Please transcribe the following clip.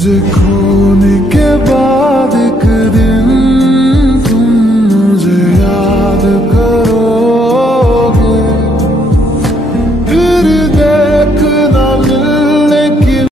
Cool.